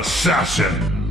assassin.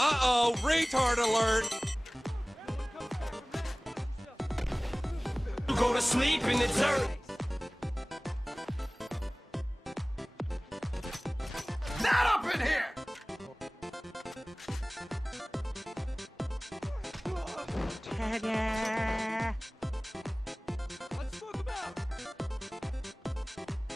Uh-oh, retard alert! Go to sleep in the dirt. Not up in here!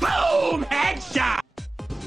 Boom! Headshot!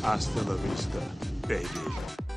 Hasta la vista, baby.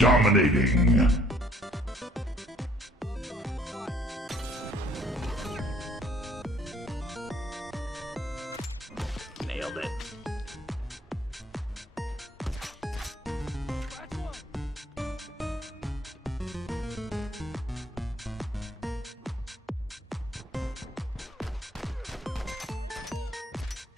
Dominating. Nailed it.